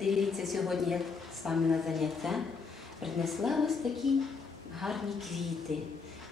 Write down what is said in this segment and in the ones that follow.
дивіться сьогодні, як з вами на заняття, принесла ось такі гарні квіти.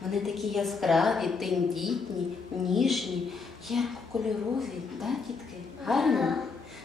Вони такі яскраві, тендітні, ніжні, яркокольорові, да, дітки? Гарно.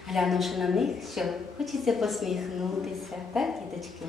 Глянувши на них, що хочеться посміхнутися, так, діточки?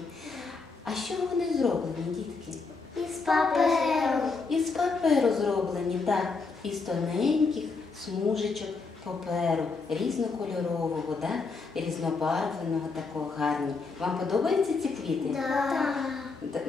А що вони зроблені, дітки? Із паперу. Із паперу зроблені, так. Із тоненьких смужечок паперу, різнокольорового, да? різнобарвленого такого гарні. Вам подобаються ці квіти? Да.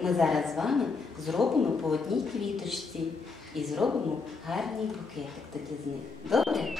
Ми зараз з вами зробимо по одній квіточці і зробимо гарний букетик тоді з них. Добре?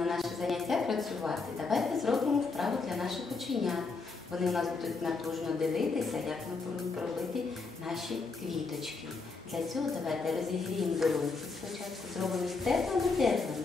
На давайте зробимо вправу для наших оченят. Вони у нас будуть напружно дивитися, як ми будемо робити наші квіточки. Для цього давайте розігріємо долоньки спочатку, зробимо теплими теплими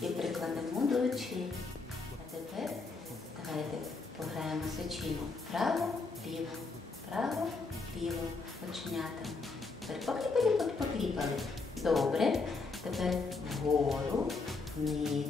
і прикладемо до очей. А тепер давайте пограємо з очима. Право, ліво, право, ліво, оченятами. Тепер покліпали, покліпали. Добре. Тепер вгору, вниз,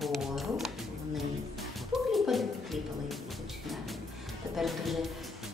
вгору, вниз. Покліпали, покліпали оченятами. Тепер дуже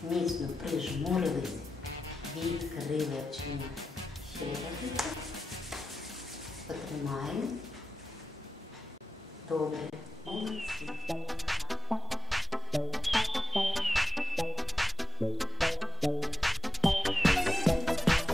міцно прижмурились, відкрили оченята. Ще раз. Потримаємо. Добре. Молодці.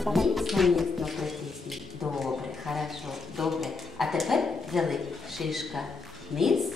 Міцно, міцно притисніть. Добре, хорошо, добре. А тепер взяли шишка вниз,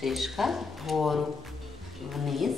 шишка вгору, вниз.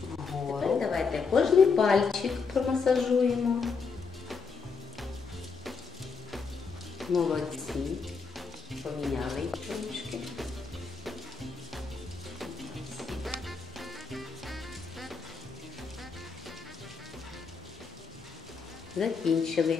Тепер давайте кожний пальчик промасажуємо. Молодці. Поміняли ручки. Закінчили.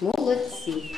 Молодці.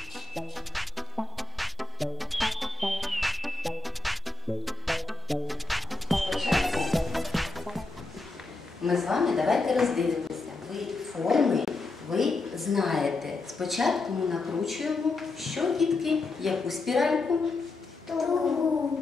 Давайте роздивимося. Ви форми, ви знаєте. Спочатку ми накручуємо, що дітки, яку спіральку? Тугу.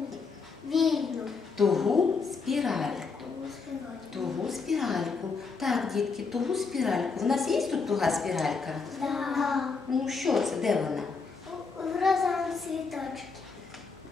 Вільну. Тугу спіральку. Тугу спіральку. Так, дітки, тугу спіральку. У нас є тут туга спіралька? Да. Ну що це? Де вона? В розовому цвіточку.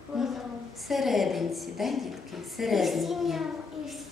В розовому. Да, дітки? І в Всередині. і в, с-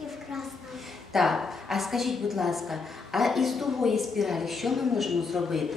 і в красному. Так, а скажіть, будь ласка, а із тугої спіралі що ми можемо зробити?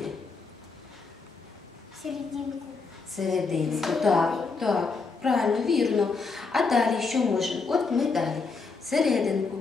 Серединку. Серединку. Так, так, правильно, вірно. А далі що можемо? От ми далі. Серединку.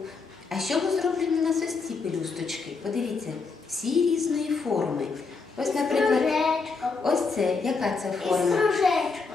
А з чого зроблені у нас ось ці пелюсточки? Подивіться, всі різної форми. Ось, наприклад, ось це, яка це форма? кружечко.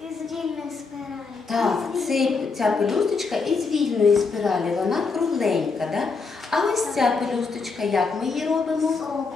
Із вільної спиралі. Так, Із це, ця пелюсточка із вільної спіралі, вона кругленька, да? А ось ця пелюсточка, як ми її робимо?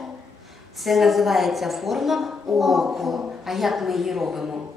Це називається форма око. А як ми її робимо?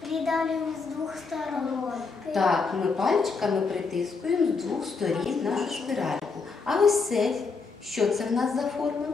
Придавлюємо з двох сторон. Так, ми пальчиками притискуємо з двох сторін нашу спіральку. А ось це, що це в нас за форма?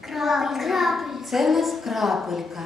Крапелька. Це в нас крапелька.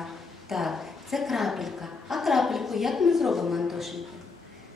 Так, це крапелька. А крапельку як ми зробимо, Антошенька?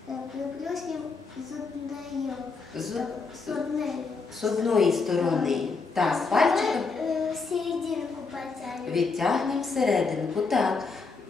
Приплюснем з однією. З, З однією. з одної сторони. Так, пальчиком Е, серединку потягнемо. відтягнемо серединку. Так.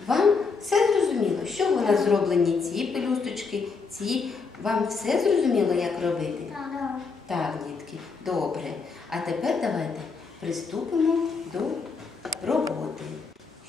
Вам все зрозуміло, що у нас зроблені ці пелюсточки, ці. Вам все зрозуміло, як робити? Так. Так, дітки, добре. А тепер давайте приступимо до роботи.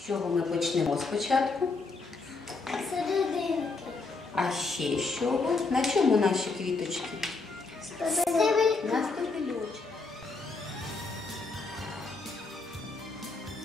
З чого ми почнемо спочатку? Серединки. А ще з чого? На чому наші квіточки? Стебелька. На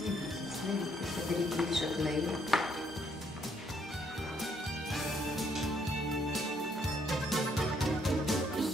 бійтеся, беріть більше клею.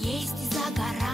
Есть за горами,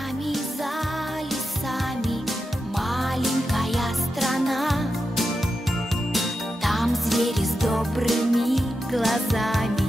добрыми глазами,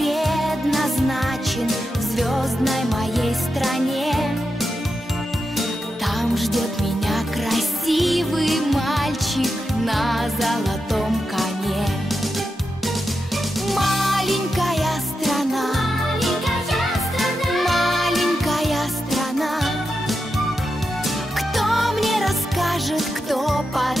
topa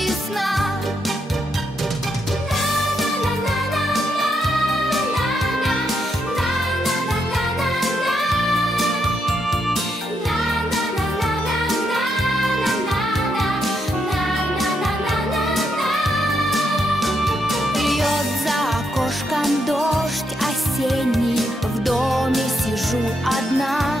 одна.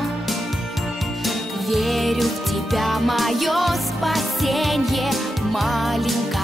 Верю в тебя, мое спасение, маленькая.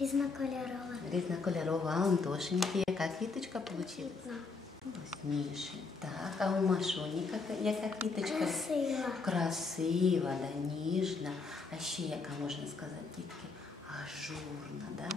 Різнокольорова. Різнокольорова, а он Антошеньки, яка квіточка вийшла? Вкусніше. Так, а у Машоні яка квіточка? Красива. Красива, да, ніжна. А ще яка можна сказати, дітки? Ажурна, да?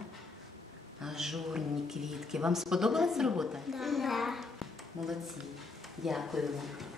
Ажурні квітки. Вам сподобалась робота? Так. Да. Да. Молодці. Дякую вам.